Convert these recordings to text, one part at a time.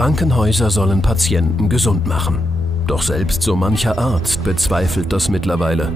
Krankenhäuser sollen Patienten gesund machen. Doch selbst so mancher Arzt bezweifelt das mittlerweile.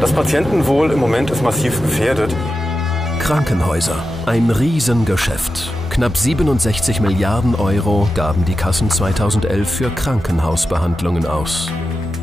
Das Patientenwohl im Moment ist massiv gefährdet. Krankenhäuser, ein Riesengeschäft. Knapp 67 Milliarden Euro gaben die Kassen 2011 für Krankenhausbehandlungen aus.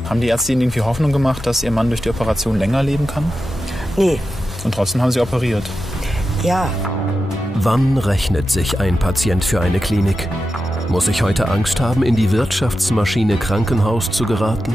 Haben die Ärzte Ihnen irgendwie Hoffnung gemacht, dass Ihr Mann durch die Operation länger leben kann? Nee. Und trotzdem haben Sie operiert? Ja. Wann rechnet sich ein Patient für eine Klinik? Muss ich heute Angst haben, in die Wirtschaftsmaschine Krankenhaus zu geraten?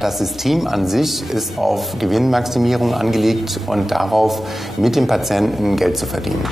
Das System an sich ist auf Gewinnmaximierung angelegt und darauf, mit dem Patienten Geld zu verdienen.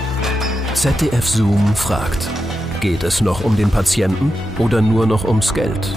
ZDF Zoom fragt, geht es noch um den Patienten oder nur noch ums Geld?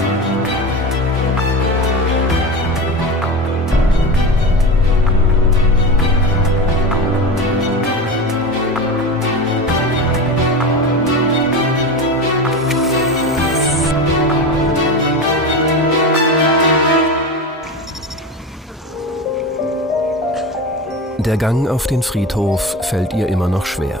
Der Gang auf den Friedhof fällt ihr immer noch schwer.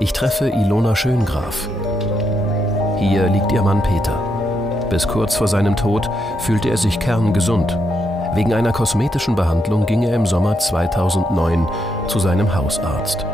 Ich treffe Ilona Schöngraf. Hier liegt ihr Mann Peter. Bis kurz vor seinem Tod fühlte er sich kerngesund. Wegen einer kosmetischen Behandlung ging er im Sommer 2009 zu seinem Hausarzt.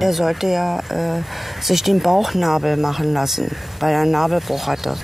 Er sollte ja äh, sich den Bauchnabel machen lassen, weil er einen Nabelbruch hatte.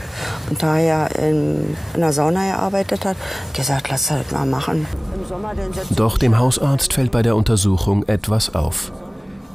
Und da er in, in der Sauna gearbeitet hat, gesagt, lass das mal machen. Doch dem Hausarzt fällt bei der Untersuchung etwas auf.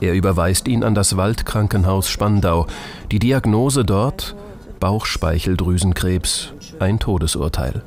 Er überweist ihn an das Waldkrankenhaus Spandau. Die Diagnose dort Bauchspeicheldrüsenkrebs, ein Todesurteil.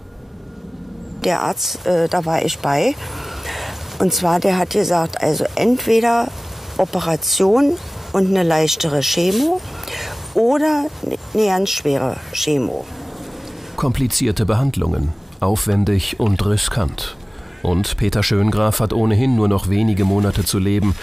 Der Arzt, äh, da war ich bei. Und zwar, der hat gesagt, also entweder Operation und eine leichtere Chemo oder eine ganz schwere Chemo. Komplizierte Behandlungen, aufwendig und riskant. Und Peter Schöngraf hat ohnehin nur noch wenige Monate zu leben.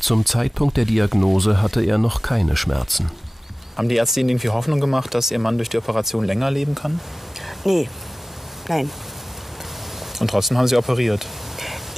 Zum Zeitpunkt der Diagnose hatte er noch keine Schmerzen. Haben die Ärzte Ihnen irgendwie Hoffnung gemacht, dass Ihr Mann durch die Operation länger leben kann? Nee, nein. Und trotzdem haben Sie operiert?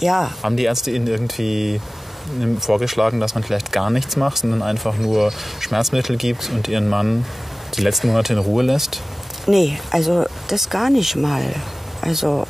Ja. Haben die Ärzte Ihnen irgendwie vorgeschlagen, dass man vielleicht gar nichts macht, sondern einfach nur Schmerzmittel gibt und Ihren Mann die letzten Monate in Ruhe lässt? Nee, also das gar nicht mal. Also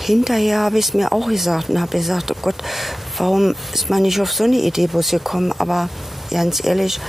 hinterher habe ich es mir auch gesagt und habe gesagt, oh Gott, warum ist man nicht auf so eine Idee bloß gekommen? Aber ganz ehrlich,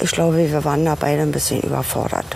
ich glaube, wir waren da beide ein bisschen überfordert.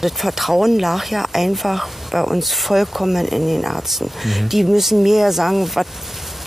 Das Vertrauen lag ja einfach bei uns vollkommen in den Ärzten. Mhm. Die müssen mir ja sagen, was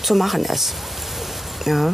zu machen ist. Ja,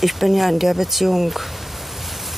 ich bin ja in der Beziehung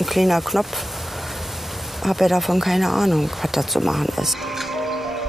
ein kleiner Knopf, habe ja davon keine Ahnung, was da zu machen ist.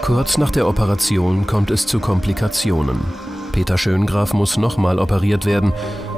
Kurz nach der Operation kommt es zu Komplikationen. Peter Schöngraf muss nochmal operiert werden,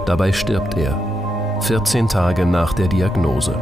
dabei stirbt er. 14 Tage nach der Diagnose.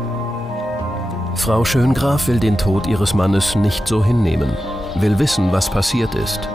Frau Schöngraf will den Tod ihres Mannes nicht so hinnehmen, will wissen, was passiert ist.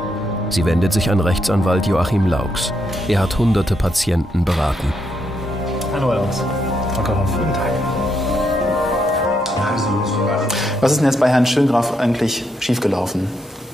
Sie wendet sich an Rechtsanwalt Joachim Laux. Er hat hunderte Patienten beraten. Hallo, Herr Laux. Guten Tag. Was ist denn jetzt bei Herrn Schöngraf eigentlich schiefgelaufen?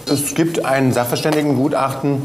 Es gibt ein Sachverständigengutachten,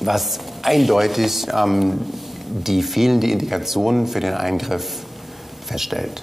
was eindeutig ähm, die fehlende Indikation für den Eingriff feststellt.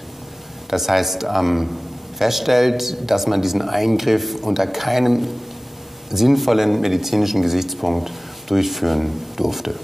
Das heißt, ähm, feststellt, dass man diesen Eingriff unter keinem sinnvollen medizinischen Gesichtspunkt durchführen durfte.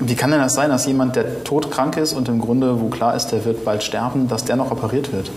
Wie kann denn das sein, dass jemand, der todkrank ist und im Grunde, wo klar ist, der wird bald sterben, dass der noch operiert wird?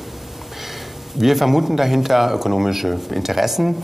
Wir vermuten dahinter ökonomische Interessen.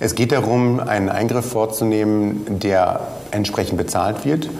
Es geht darum, einen Eingriff vorzunehmen, der entsprechend bezahlt wird.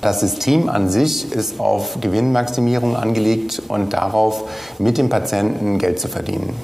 Das System an sich ist auf Gewinnmaximierung angelegt und darauf, mit dem Patienten Geld zu verdienen.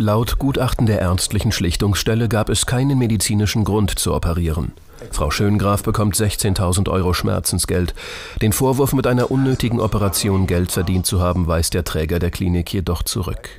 Laut Gutachten der ärztlichen Schlichtungsstelle gab es keinen medizinischen Grund zu operieren. Frau Schöngraf bekommt 16.000 Euro Schmerzensgeld. Den Vorwurf, mit einer unnötigen Operation Geld verdient zu haben, weist der Träger der Klinik jedoch zurück.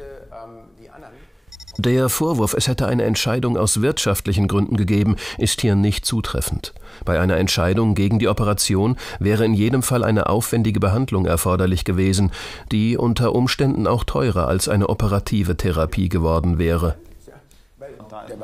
Der Vorwurf, es hätte eine Entscheidung aus wirtschaftlichen Gründen gegeben, ist hier nicht zutreffend. Bei einer Entscheidung gegen die Operation wäre in jedem Fall eine aufwendige Behandlung erforderlich gewesen, die unter Umständen auch teurer als eine operative Therapie geworden wäre.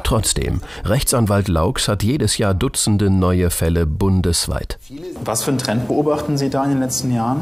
Trotzdem, Rechtsanwalt Laux hat jedes Jahr Dutzende neue Fälle bundesweit. Was für einen Trend beobachten Sie da in den letzten Jahren?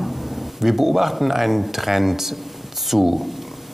Wir beobachten einen Trend zu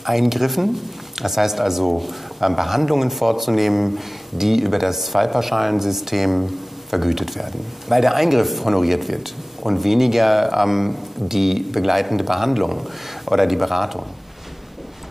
Eingriffen, das heißt also ähm, Behandlungen vorzunehmen, die über das Fallpauschalensystem vergütet werden, weil der Eingriff honoriert wird und weniger ähm, die begleitende Behandlung oder die Beratung.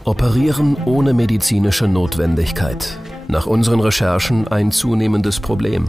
Operieren ohne medizinische Notwendigkeit. Nach unseren Recherchen ein zunehmendes Problem.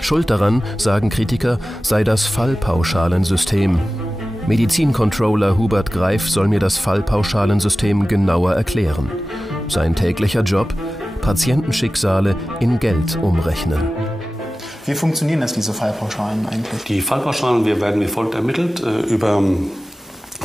Schuld daran, sagen Kritiker, sei das Fallpauschalensystem. Medizincontroller Hubert Greif soll mir das Fallpauschalensystem genauer erklären. Sein täglicher Job? Patientenschicksale in Geld umrechnen. Wie funktionieren jetzt diese Fallpauschalen eigentlich? Die Fallpauschalen wir werden wie folgt ermittelt äh, über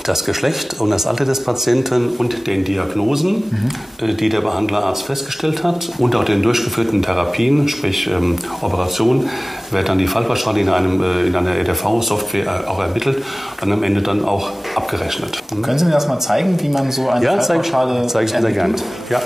das Geschlecht und das Alter des Patienten und den Diagnosen, mhm. die der Behandlerarzt festgestellt hat und auch den durchgeführten Therapien, sprich ähm, Operationen, wird dann die Fallpauschale in, einem, äh, in einer EDV-Software auch ermittelt und am Ende dann auch abgerechnet. Mhm. Können Sie mir das mal zeigen, wie man so eine ja, Fallpauschale zeige ich Ihnen sehr gerne. Ja.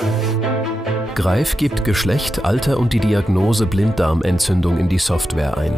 Greif gibt Geschlecht, Alter und die Diagnose Blinddarmentzündung in die Software ein.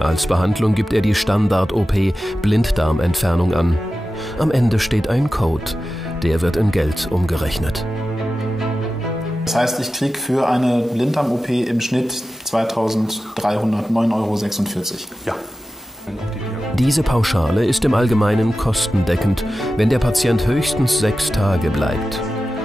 Als Behandlung gibt er die Standard-OP Blinddarmentfernung an. Am Ende steht ein Code, der wird in Geld umgerechnet. Das heißt, ich kriege für eine Blinddarm-OP im Schnitt 2.309,46 Euro. Ja. Diese Pauschale ist im Allgemeinen kostendeckend, wenn der Patient höchstens sechs Tage bleibt.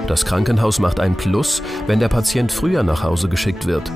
Das Krankenhaus macht ein Plus, wenn der Patient früher nach Hause geschickt wird.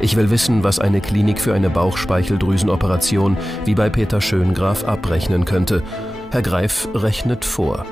Ich will wissen, was eine Klinik für eine Bauchspeicheldrüsenoperation wie bei Peter Schöngraf abrechnen könnte. Herr Greif rechnet vor.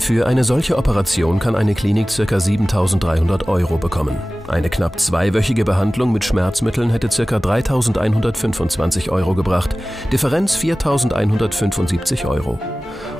Für eine solche Operation kann eine Klinik ca. 7.300 Euro bekommen. Eine knapp zweiwöchige Behandlung mit Schmerzmitteln hätte ca. 3.125 Euro gebracht. Differenz 4.175 Euro.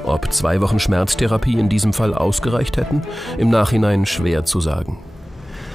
Ob zwei Wochen Schmerztherapie in diesem Fall ausgereicht hätten, im Nachhinein schwer zu sagen.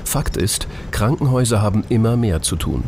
Fakt ist, Krankenhäuser haben immer mehr zu tun.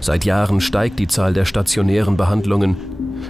Seit Jahren steigt die Zahl der stationären Behandlungen.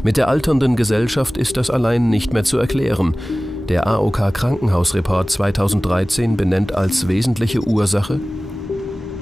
Mit der alternden Gesellschaft ist das allein nicht mehr zu erklären. Der AOK Krankenhausreport 2013 benennt als wesentliche Ursache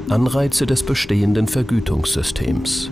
Anreize des bestehenden Vergütungssystems.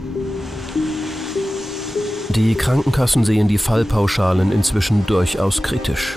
Die Krankenkassen sehen die Fallpauschalen inzwischen durchaus kritisch.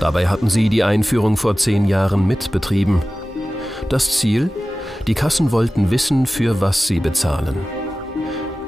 Dabei hatten sie die Einführung vor zehn Jahren mitbetrieben. Das Ziel? Die Kassen wollten wissen, für was sie bezahlen.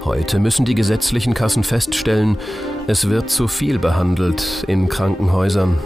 Heute müssen die gesetzlichen Kassen feststellen, es wird zu viel behandelt in Krankenhäusern.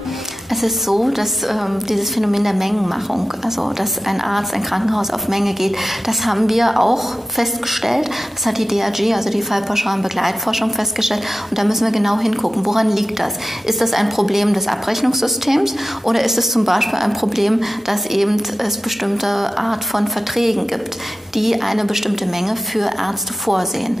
Es ist so, dass ähm, dieses Phänomen der Mengenmachung, also dass ein Arzt, ein Krankenhaus auf Menge geht, das haben wir auch festgestellt. Das hat die DRG, also die Fallpauschalen Begleitforschung, festgestellt. Und da müssen wir genau hingucken, woran liegt das? Ist das ein Problem des Abrechnungssystems oder ist es zum Beispiel ein Problem, dass eben es bestimmte Art von Verträgen gibt, die eine bestimmte Menge für Ärzte vorsehen?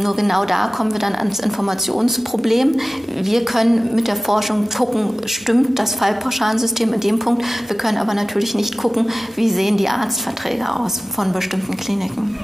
Nur genau da kommen wir dann ans Informationsproblem. Wir können mit der Forschung gucken, stimmt das Fallpauschalensystem in dem Punkt. Wir können aber natürlich nicht gucken, wie sehen die Arztverträge aus von bestimmten Kliniken.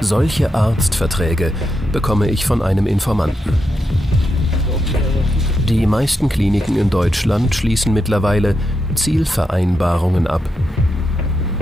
Solche Arztverträge bekomme ich von einem Informanten. Die meisten Kliniken in Deutschland schließen mittlerweile Zielvereinbarungen ab.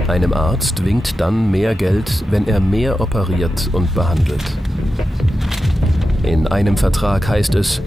Einem Arzt winkt dann mehr Geld, wenn er mehr operiert und behandelt. In einem Vertrag heißt es,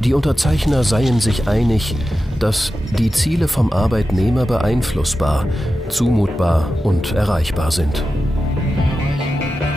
die Unterzeichner seien sich einig, dass die Ziele vom Arbeitnehmer beeinflussbar, zumutbar und erreichbar sind.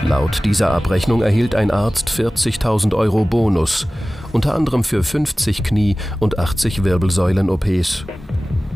Laut dieser Abrechnung erhielt ein Arzt 40.000 Euro Bonus, unter anderem für 50 Knie- und 80 Wirbelsäulen-OPs.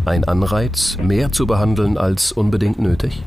Ein Anreiz, mehr zu behandeln als unbedingt nötig?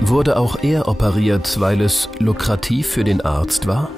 Wurde auch er operiert, weil es lukrativ für den Arzt war?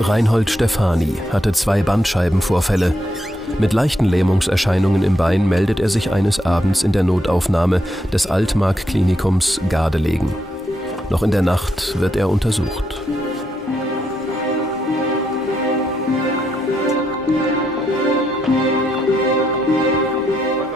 Reinhold Stefani hatte zwei Bandscheibenvorfälle. Mit leichten Lähmungserscheinungen im Bein meldet er sich eines Abends in der Notaufnahme des Altmark-Klinikums Gardelegen. Noch in der Nacht wird er untersucht.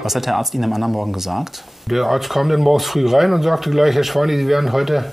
Was hat der Arzt Ihnen am anderen Morgen gesagt? Der Arzt kam dann morgens früh rein und sagte gleich, Herr Schwani, Sie werden heute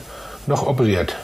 noch operiert.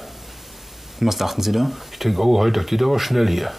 Und was dachten Sie da? Ich denke, oh, heute geht aber schnell hier.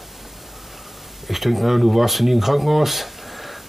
Ich denke, na, du warst nie im Krankenhaus.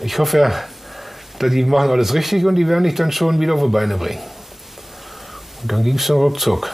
Ich hoffe, dass die machen alles richtig und die werden dich dann schon wieder auf die Beine bringen. Und dann ging es dann ruckzuck.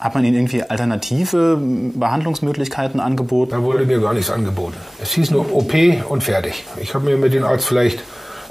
Hat man Ihnen irgendwie alternative Behandlungsmöglichkeiten angeboten? Da wurde mir gar nichts angeboten. Es hieß nur OP und fertig. Ich habe mir mit dem Arzt vielleicht,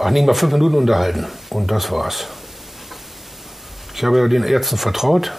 ach nicht mal fünf Minuten unterhalten. Und das war's. Ich habe ja den Ärzten vertraut.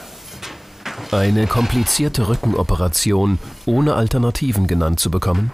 Eine komplizierte Rückenoperation ohne Alternativen genannt zu bekommen?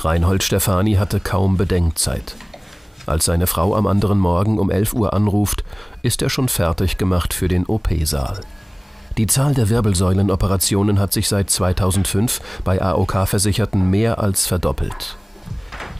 Reinhold Stefani hatte kaum Bedenkzeit. Als seine Frau am anderen Morgen um 11 Uhr anruft, ist er schon fertig gemacht für den OP-Saal. Die Zahl der Wirbelsäulenoperationen hat sich seit 2005 bei AOK-Versicherten mehr als verdoppelt.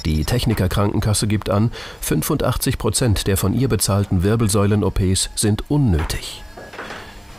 Die Techniker Krankenkasse gibt an, 85 Prozent der von ihr bezahlten Wirbelsäulen-OPs sind unnötig.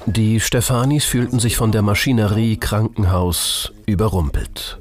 Die Stefanis fühlten sich von der Maschinerie Krankenhaus überrumpelt.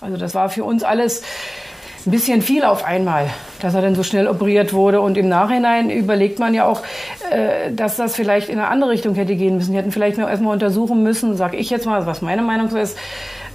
Also das war für uns alles ein bisschen viel auf einmal, dass er dann so schnell operiert wurde. Und im Nachhinein überlegt man ja auch, äh, dass das vielleicht in eine andere Richtung hätte gehen müssen. Die hätten vielleicht noch erstmal untersuchen müssen, sage ich jetzt mal, was meine Meinung so ist,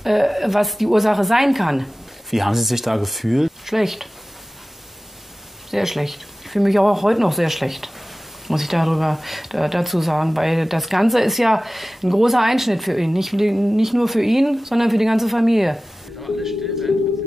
äh, was die Ursache sein kann. Wie haben Sie sich da gefühlt? Schlecht. Sehr schlecht. Ich fühle mich auch heute noch sehr schlecht muss ich darüber da, dazu sagen, weil das Ganze ist ja ein großer Einschnitt für ihn, nicht, nicht nur für ihn, sondern für die ganze Familie.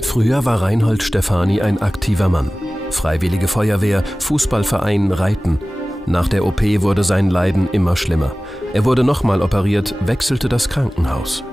Früher war Reinhold Stefani ein aktiver Mann. Freiwillige Feuerwehr, Fußballverein, Reiten. Nach der OP wurde sein Leiden immer schlimmer. Er wurde nochmal operiert, wechselte das Krankenhaus.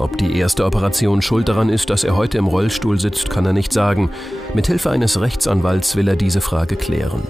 Ob die erste Operation schuld daran ist, dass er heute im Rollstuhl sitzt, kann er nicht sagen. Mit Hilfe eines Rechtsanwalts will er diese Frage klären.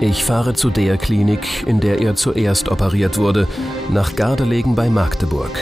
Ich fahre zu der Klinik, in der er zuerst operiert wurde, nach Gardelegen bei Magdeburg.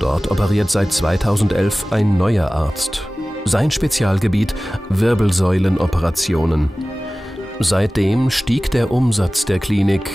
Dort operiert seit 2011 ein neuer Arzt. Sein Spezialgebiet Wirbelsäulenoperationen. Seitdem stieg der Umsatz der Klinik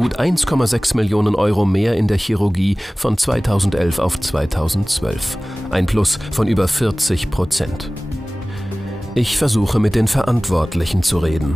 gut 1,6 Millionen Euro mehr in der Chirurgie von 2011 auf 2012. Ein Plus von über 40 Prozent. Ich versuche mit den Verantwortlichen zu reden.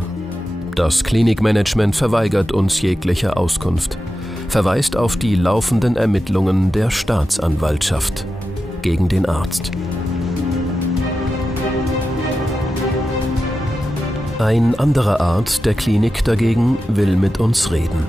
Das Klinikmanagement verweigert uns jegliche Auskunft, verweist auf die laufenden Ermittlungen der Staatsanwaltschaft gegen den Arzt. Ein anderer Arzt der Klinik dagegen will mit uns reden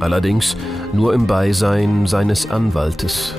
allerdings nur im Beisein seines Anwaltes.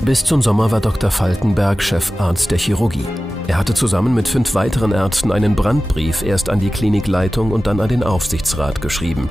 Bis zum Sommer war Dr. Falkenberg Chefarzt der Chirurgie. Er hatte zusammen mit fünf weiteren Ärzten einen Brandbrief erst an die Klinikleitung und dann an den Aufsichtsrat geschrieben.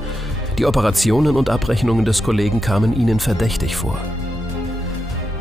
Die Operationen und Abrechnungen des Kollegen kamen ihnen verdächtig vor.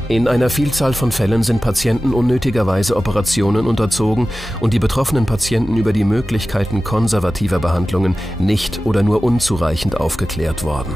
In einer Vielzahl von Fällen sind Patienten unnötigerweise Operationen unterzogen und die betroffenen Patienten über die Möglichkeiten konservativer Behandlungen nicht oder nur unzureichend aufgeklärt worden.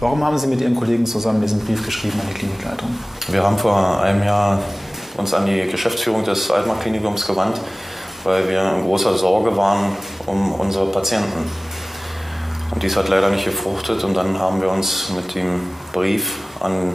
Warum haben Sie mit Ihren Kollegen zusammen diesen Brief geschrieben an die Klinikleitung? Wir haben vor einem Jahr uns an die Geschäftsführung des Altmark-Klinikums gewandt, weil wir in großer Sorge waren um unsere Patienten. Und dies hat leider nicht gefruchtet. Und dann haben wir uns mit dem Brief an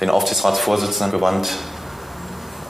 den Aufsichtsratsvorsitzenden gewandt,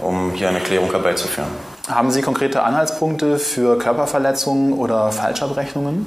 um hier eine Klärung herbeizuführen. Haben Sie konkrete Anhaltspunkte für Körperverletzungen oder Falschabrechnungen?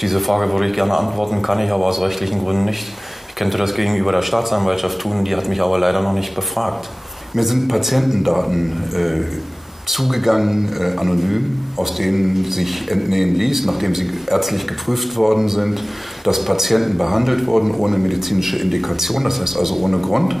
Diese Frage würde ich gerne antworten, kann ich aber aus rechtlichen Gründen nicht. Ich könnte das gegenüber der Staatsanwaltschaft tun, die hat mich aber leider noch nicht befragt. Mir sind Patientendaten äh, zugegangen, äh, anonym, aus denen sich entnehmen ließ, nachdem sie ärztlich geprüft worden sind, dass Patienten behandelt wurden ohne medizinische Indikation, das heißt also ohne Grund,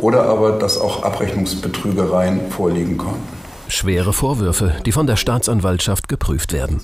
oder aber dass auch Abrechnungsbetrügereien vorliegen konnten. Schwere Vorwürfe, die von der Staatsanwaltschaft geprüft werden.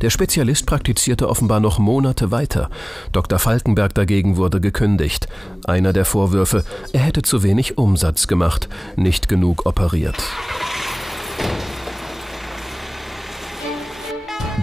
Der Spezialist praktizierte offenbar noch Monate weiter. Dr. Falkenberg dagegen wurde gekündigt. Einer der Vorwürfe, er hätte zu wenig Umsatz gemacht, nicht genug operiert.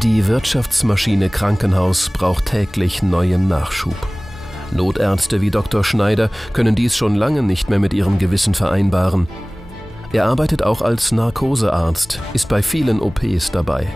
Die Wirtschaftsmaschine Krankenhaus braucht täglich neuen Nachschub. Notärzte wie Dr. Schneider können dies schon lange nicht mehr mit ihrem Gewissen vereinbaren. Er arbeitet auch als Narkosearzt, ist bei vielen OPs dabei.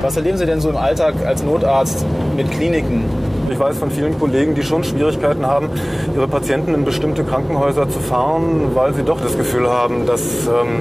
Was erleben Sie denn so im Alltag als Notarzt mit Kliniken? Ich weiß von vielen Kollegen, die schon Schwierigkeiten haben, ihre Patienten in bestimmte Krankenhäuser zu fahren, weil sie doch das Gefühl haben, dass ähm,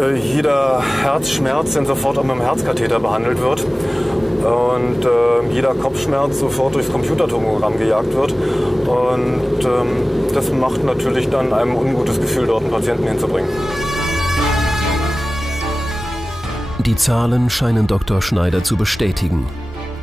äh, jeder Herzschmerz dann sofort auch mit dem Herzkatheter behandelt wird und äh, jeder Kopfschmerz sofort durchs Computertomogramm gejagt wird. Und ähm, das macht natürlich dann einem ungutes Gefühl, dort einen Patienten hinzubringen. Die Zahlen scheinen Dr. Schneider zu bestätigen.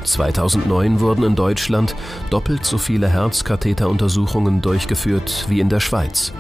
2009 wurden in Deutschland doppelt so viele Herzkatheteruntersuchungen durchgeführt wie in der Schweiz.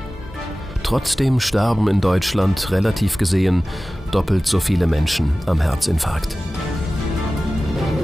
Trotzdem sterben in Deutschland relativ gesehen doppelt so viele Menschen am Herzinfarkt.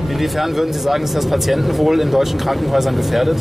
Inwiefern würden Sie sagen, ist das Patientenwohl in deutschen Krankenhäusern gefährdet?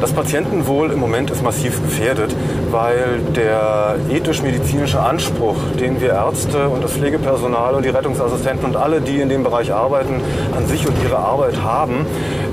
Das Patientenwohl im Moment ist massiv gefährdet, weil der ethisch-medizinische Anspruch, den wir Ärzte und das Pflegepersonal und die Rettungsassistenten und alle, die in dem Bereich arbeiten, an sich und ihre Arbeit haben,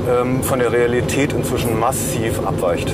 ähm, von der Realität inzwischen massiv abweicht.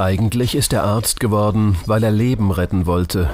Eigentlich ist er Arzt geworden, weil er Leben retten wollte.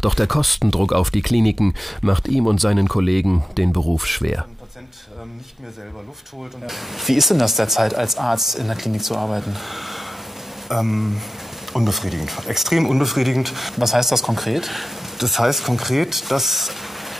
Doch der Kostendruck auf die Kliniken macht ihm und seinen Kollegen den Beruf schwer. Ähm, Wie ist denn das derzeit als Arzt in der Klinik zu arbeiten? Ähm, unbefriedigend, extrem unbefriedigend. Was heißt das konkret? Das heißt konkret, dass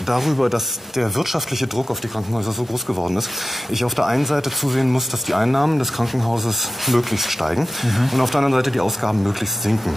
darüber, dass der wirtschaftliche Druck auf die Krankenhäuser so groß geworden ist. Ich auf der einen Seite zusehen muss, dass die Einnahmen des Krankenhauses möglichst steigen mhm. und auf der anderen Seite die Ausgaben möglichst sinken.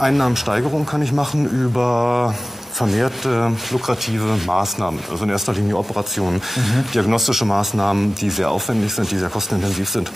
Einnahmensteigerung kann ich machen über vermehrte lukrative Maßnahmen, also in erster Linie Operationen, mhm. diagnostische Maßnahmen, die sehr aufwendig sind, die sehr kostenintensiv sind.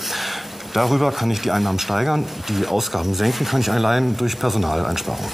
Darüber kann ich die Einnahmen steigern, die Ausgaben senken kann ich allein durch Personaleinsparungen.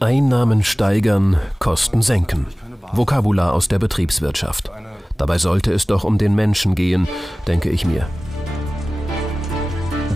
Einnahmen steigern, Kosten senken. Vokabular aus der Betriebswirtschaft. Dabei sollte es doch um den Menschen gehen, denke ich mir.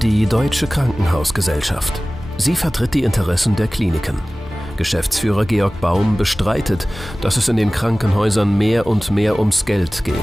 Die Deutsche Krankenhausgesellschaft. Sie vertritt die Interessen der Kliniken. Geschäftsführer Georg Baum bestreitet, dass es in den Krankenhäusern mehr und mehr ums Geld geht.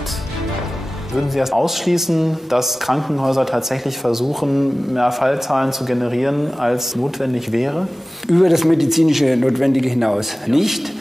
Würden Sie erst ausschließen, dass Krankenhäuser tatsächlich versuchen, mehr Fallzahlen zu generieren, als notwendig wäre? Über das medizinische Notwendige hinaus nicht.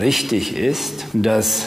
Richtig ist, dass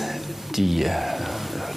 die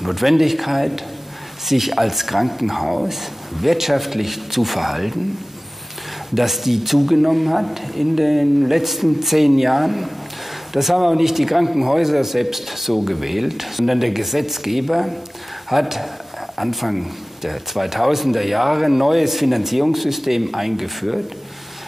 Notwendigkeit, sich als Krankenhaus wirtschaftlich zu verhalten, dass die zugenommen hat in den letzten zehn Jahren. Das haben aber nicht die Krankenhäuser selbst so gewählt, sondern der Gesetzgeber hat Anfang der 2000er Jahre ein neues Finanzierungssystem eingeführt,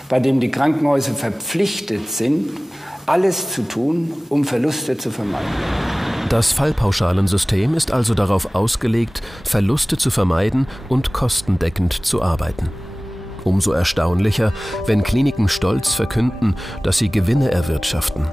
bei dem die Krankenhäuser verpflichtet sind, alles zu tun, um Verluste zu vermeiden. Das Fallpauschalensystem ist also darauf ausgelegt, Verluste zu vermeiden und kostendeckend zu arbeiten. Umso erstaunlicher, wenn Kliniken stolz verkünden, dass sie Gewinne erwirtschaften.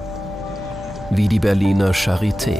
Wie die Berliner Charité.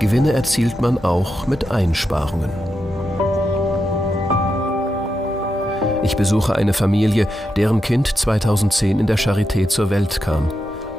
Gewinne erzielt man auch mit Einsparungen. Ich besuche eine Familie, deren Kind 2010 in der Charité zur Welt kam.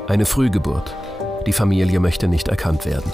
Eine Frühgeburt. Die Familie möchte nicht erkannt werden.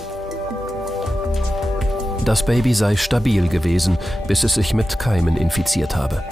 Das Baby sei stabil gewesen, bis es sich mit Keimen infiziert habe.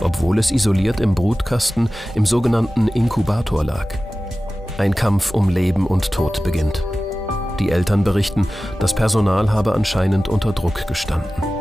Obwohl es isoliert im Brutkasten im sogenannten Inkubator lag. Ein Kampf um Leben und Tod beginnt. Die Eltern berichten, das Personal habe anscheinend unter Druck gestanden.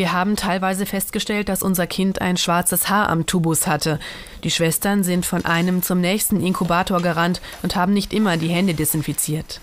Wir haben teilweise festgestellt, dass unser Kind ein schwarzes Haar am Tubus hatte. Die Schwestern sind von einem zum nächsten Inkubator gerannt und haben nicht immer die Hände desinfiziert.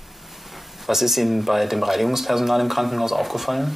Was ist Ihnen bei dem Reinigungspersonal im Krankenhaus aufgefallen?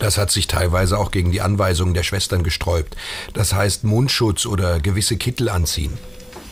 Das hat sich teilweise auch gegen die Anweisungen der Schwestern gesträubt. Das heißt Mundschutz oder gewisse Kittel anziehen.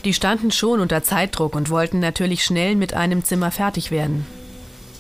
Die standen schon unter Zeitdruck und wollten natürlich schnell mit einem Zimmer fertig werden.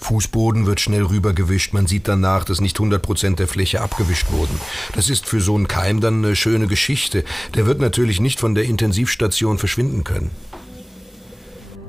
Fußboden wird schnell rübergewischt. Man sieht danach, dass nicht 100 Prozent der Fläche abgewischt wurden. Das ist für so einen Keim dann eine schöne Geschichte. Der wird natürlich nicht von der Intensivstation verschwinden können.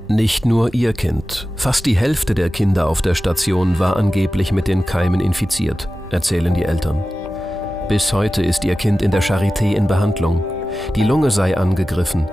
Nicht nur ihr Kind. Fast die Hälfte der Kinder auf der Station war angeblich mit den Keimen infiziert, erzählen die Eltern. Bis heute ist ihr Kind in der Charité in Behandlung. Die Lunge sei angegriffen.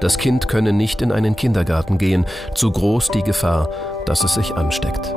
Das Kind könne nicht in einen Kindergarten gehen, zu groß die Gefahr, dass es sich ansteckt.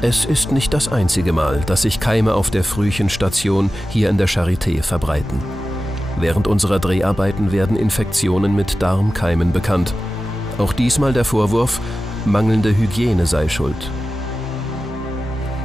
Es ist nicht das einzige Mal, dass sich Keime auf der Frühchenstation hier in der Charité verbreiten. Während unserer Dreharbeiten werden Infektionen mit Darmkeimen bekannt. Auch diesmal der Vorwurf, mangelnde Hygiene sei schuld.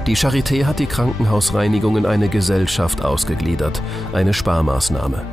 Die Charité hat die Krankenhausreinigung in eine Gesellschaft ausgegliedert, eine Sparmaßnahme.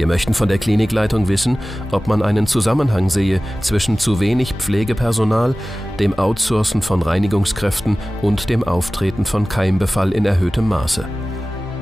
Wir möchten von der Klinikleitung wissen, ob man einen Zusammenhang sehe zwischen zu wenig Pflegepersonal, dem Outsourcen von Reinigungskräften und dem Auftreten von Keimbefall in erhöhtem Maße.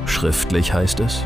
Schriftlich heißt es,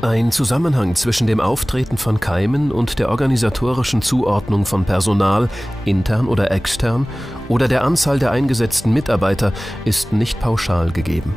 ein Zusammenhang zwischen dem Auftreten von Keimen und der organisatorischen Zuordnung von Personal, intern oder extern, oder der Anzahl der eingesetzten Mitarbeiter ist nicht pauschal gegeben.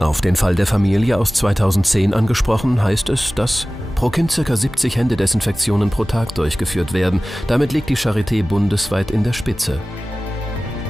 Auf den Fall der Familie aus 2010 angesprochen heißt es, dass pro Kind ca. 70 Händedesinfektionen pro Tag durchgeführt werden. Damit liegt die Charité bundesweit in der Spitze.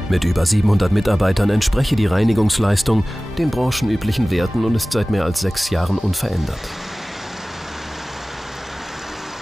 Mit über 700 Mitarbeitern entspreche die Reinigungsleistung den branchenüblichen Werten und ist seit mehr als sechs Jahren unverändert.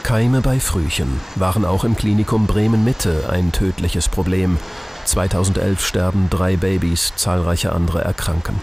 Keime bei Frühchen waren auch im Klinikum Bremen Mitte ein tödliches Problem. 2011 sterben drei Babys, zahlreiche andere erkranken.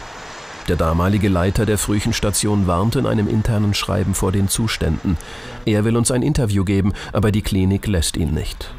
Der damalige Leiter der Frühchenstation warnte in einem internen Schreiben vor den Zuständen. Er will uns ein Interview geben, aber die Klinik lässt ihn nicht.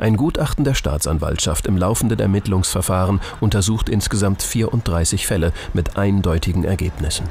Ein Gutachten der Staatsanwaltschaft im laufenden Ermittlungsverfahren untersucht insgesamt 34 Fälle mit eindeutigen Ergebnissen.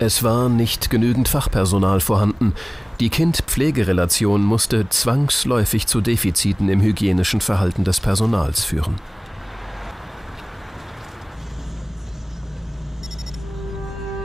Es war nicht genügend Fachpersonal vorhanden. Die Kind-Pflegerelation musste zwangsläufig zu Defiziten im hygienischen Verhalten des Personals führen.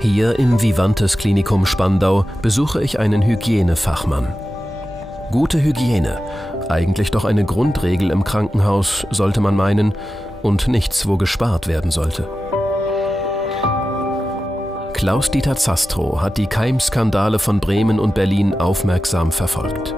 Hier im Vivantes Klinikum Spandau besuche ich einen Hygienefachmann. Gute Hygiene, eigentlich doch eine Grundregel im Krankenhaus, sollte man meinen, und nichts, wo gespart werden sollte. Klaus-Dieter Zastrow hat die Keimskandale von Bremen und Berlin aufmerksam verfolgt.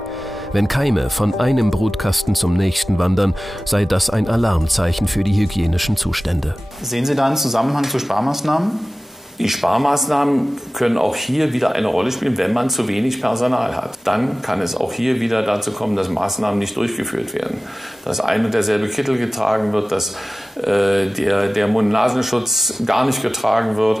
Wenn Keime von einem Brutkasten zum nächsten wandern, sei das ein Alarmzeichen für die hygienischen Zustände. Sehen Sie da einen Zusammenhang zu Sparmaßnahmen? Die Sparmaßnahmen können auch hier wieder eine Rolle spielen, wenn man zu wenig Personal hat. Dann kann es auch hier wieder dazu kommen, dass Maßnahmen nicht durchgeführt werden. Dass ein und derselbe Kittel getragen wird, dass äh, der, der Mund-Nasenschutz gar nicht getragen wird,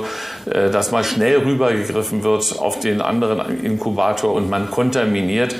äh, dass mal schnell rübergegriffen wird auf den anderen Inkubator und man kontaminiert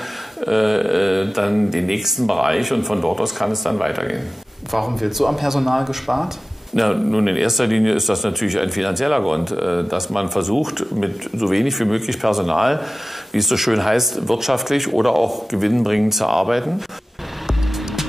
äh, äh dann den nächsten Bereich und von dort aus kann es dann weitergehen. Warum wird so am Personal gespart? Na, nun, in erster Linie ist das natürlich ein finanzieller Grund, äh, dass man versucht, mit so wenig wie möglich Personal, wie es so schön heißt, wirtschaftlich oder auch gewinnbringend zu arbeiten.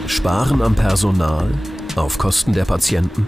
Sparen am Personal auf Kosten der Patienten?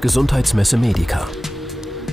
Gesundheitsmesse Medica.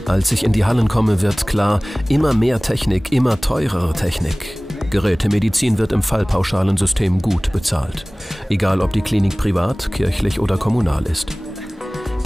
Als ich in die Hallen komme, wird klar, immer mehr Technik, immer teurere Technik. Gerätemedizin wird im Fallpauschalensystem gut bezahlt. Egal ob die Klinik privat, kirchlich oder kommunal ist.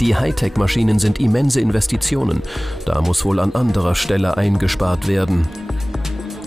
Die Hightech-Maschinen sind immense Investitionen. Da muss wohl an anderer Stelle eingespart werden.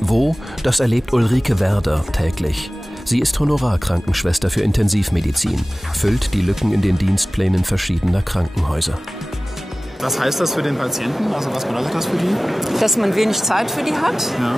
Wo? Das erlebt Ulrike Werder täglich. Sie ist Honorarkrankenschwester für Intensivmedizin, füllt die Lücken in den Dienstplänen verschiedener Krankenhäuser. Was heißt das für den Patienten? Also was bedeutet das für die? Dass man wenig Zeit für die hat, ja.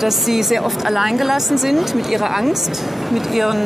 Dass sie sehr oft alleingelassen sind mit ihrer Angst, mit ihren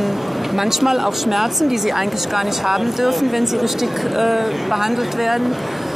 manchmal auch Schmerzen, die sie eigentlich gar nicht haben dürfen, wenn sie richtig äh, behandelt werden.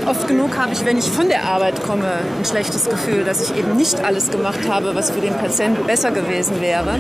Oft genug habe ich, wenn ich von der Arbeit komme, ein schlechtes Gefühl, dass ich eben nicht alles gemacht habe, was für den Patienten besser gewesen wäre.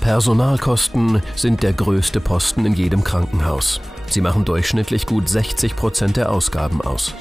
Personalkosten sind der größte Posten in jedem Krankenhaus. Sie machen durchschnittlich gut 60 Prozent der Ausgaben aus.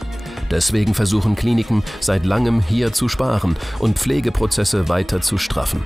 Deswegen versuchen Kliniken seit langem hier zu sparen und Pflegeprozesse weiter zu straffen.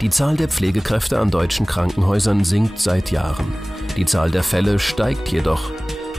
Die Zahl der Pflegekräfte an deutschen Krankenhäusern sinkt seit Jahren. Die Zahl der Fälle steigt jedoch.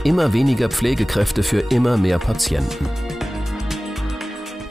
Immer weniger Pflegekräfte für immer mehr Patienten.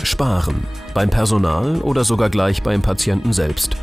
Sparen beim Personal oder sogar gleich beim Patienten selbst.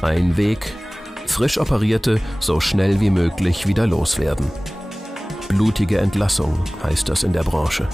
Ein Weg, frisch operierte so schnell wie möglich wieder loswerden. Blutige Entlassung heißt das in der Branche.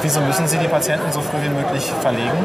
Wieso müssen Sie die Patienten so früh wie möglich verlegen?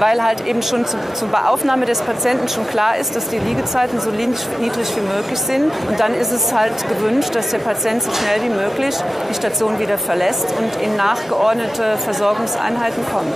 weil halt eben schon zu, zur Beaufnahme des Patienten schon klar ist, dass die Liegezeiten so niedrig wie möglich sind. Und dann ist es halt gewünscht, dass der Patient so schnell wie möglich die Station wieder verlässt und in nachgeordnete Versorgungseinheiten kommt.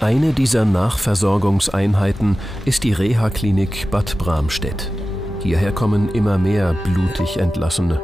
Eine dieser Nachversorgungseinheiten ist die Reha-Klinik Bad Bramstedt. Hierher kommen immer mehr blutig Entlassene.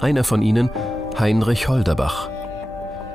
Einer von ihnen, Heinrich Holderbach,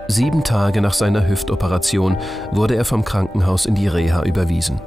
Sieben Tage nach seiner Hüftoperation wurde er vom Krankenhaus in die Reha überwiesen.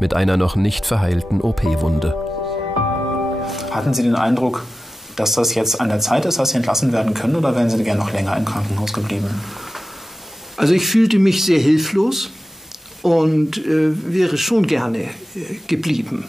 mit einer noch nicht verheilten OP-Wunde. Hatten Sie den Eindruck, dass das jetzt an der Zeit ist, dass Sie entlassen werden können oder wären Sie gerne noch länger im Krankenhaus geblieben? Also ich fühlte mich sehr hilflos und äh, wäre schon gerne äh, geblieben.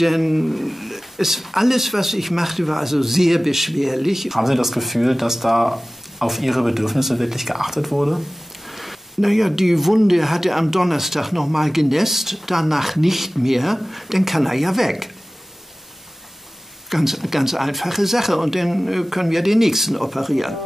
Denn es, alles, was ich machte, war also sehr beschwerlich. Haben Sie das Gefühl, dass da auf Ihre Bedürfnisse wirklich geachtet wurde? Naja, die Wunde hatte am Donnerstag noch mal genässt, danach nicht mehr, dann kann er ja weg. Ganz, ganz einfache Sache und dann äh, können wir den nächsten operieren.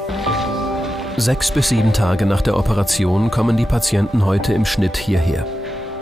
Sechs bis sieben Tage nach der Operation kommen die Patienten heute im Schnitt hierher.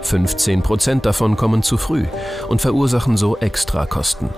15 Prozent davon kommen zu früh und verursachen so Extrakosten.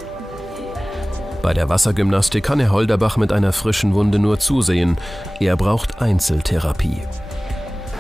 Bei der Wassergymnastik kann Herr Holderbach mit einer frischen Wunde nur zusehen. Er braucht Einzeltherapie.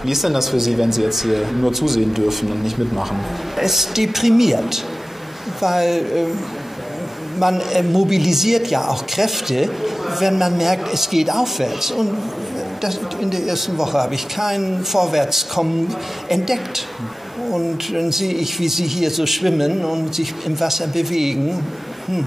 Wie ist denn das für Sie, wenn Sie jetzt hier nur zusehen dürfen und nicht mitmachen? Es deprimiert, weil äh, man äh, mobilisiert ja auch Kräfte, wenn man merkt, es geht aufwärts. Und das, in der ersten Woche habe ich kein Vorwärtskommen entdeckt. Und dann sehe ich, wie sie hier so schwimmen und sich im Wasser bewegen. Hm.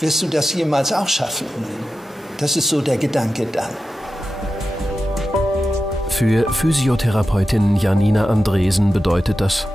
Wirst du das jemals auch schaffen? Das ist so der Gedanke dann. Für Physiotherapeutin Janina Andresen bedeutet das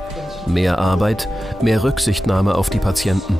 mehr Arbeit, mehr Rücksichtnahme auf die Patienten.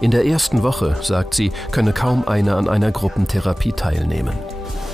In der ersten Woche, sagt sie, könne kaum einer an einer Gruppentherapie teilnehmen.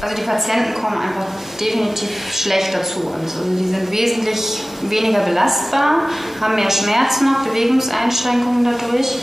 Also die Patienten kommen einfach definitiv schlechter zu uns. Also die sind wesentlich weniger belastbar, haben mehr Schmerzen noch, Bewegungseinschränkungen dadurch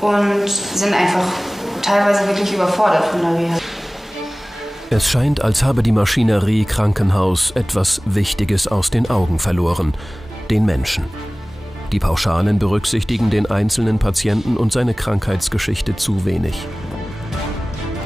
und sind einfach teilweise wirklich überfordert von der Reha. Es scheint, als habe die Maschinerie Krankenhaus etwas Wichtiges aus den Augen verloren, den Menschen. Die Pauschalen berücksichtigen den einzelnen Patienten und seine Krankheitsgeschichte zu wenig.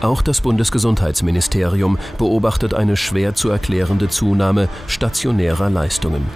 Auch das Bundesgesundheitsministerium beobachtet eine schwer zu erklärende Zunahme stationärer Leistungen.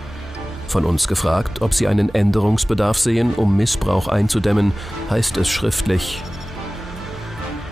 Von uns gefragt, ob sie einen Änderungsbedarf sehen, um Missbrauch einzudämmen, heißt es schriftlich,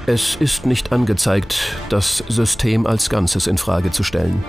es ist nicht angezeigt, das System als Ganzes in Frage zu stellen.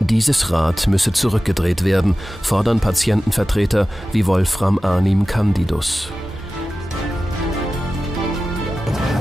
Dieses Rad müsse zurückgedreht werden, fordern Patientenvertreter wie Wolfram Arnim Candidus.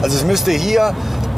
Also es müsste hier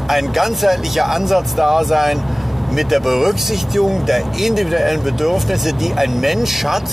ein ganzheitlicher Ansatz da sein mit der Berücksichtigung der individuellen Bedürfnisse, die ein Mensch hat.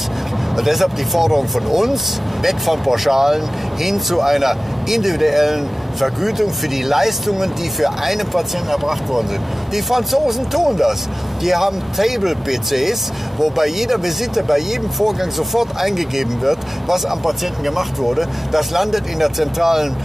Und deshalb die Forderung von uns, weg von Pauschalen hin zu einer individuellen Vergütung für die Leistungen, die für einen Patienten erbracht worden sind. Die Franzosen tun das. Die haben Table-PCs, wo bei jeder Visite, bei jedem Vorgang sofort eingegeben wird, was am Patienten gemacht wurde. Das landet in der zentralen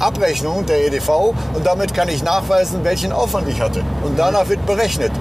Abrechnung der EDV und damit kann ich nachweisen, welchen Aufwand ich hatte. Und danach wird berechnet.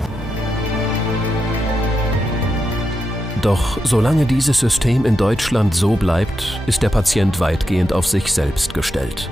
Doch solange dieses System in Deutschland so bleibt, ist der Patient weitgehend auf sich selbst gestellt.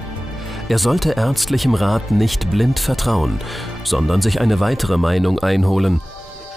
Er sollte ärztlichem Rat nicht blind vertrauen, sondern sich eine weitere Meinung einholen,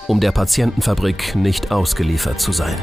um der Patientenfabrik nicht ausgeliefert zu sein.